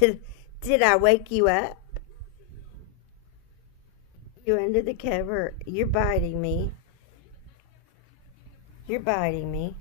Did, did I wake you up? You under the cover. You're biting me. You're biting me.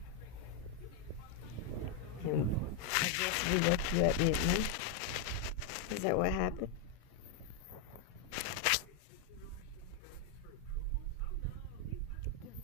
And I guess we woke you up, didn't we? Is that what happened?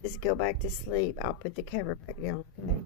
Just go back to sleep. I'll put the cover back down. Okay.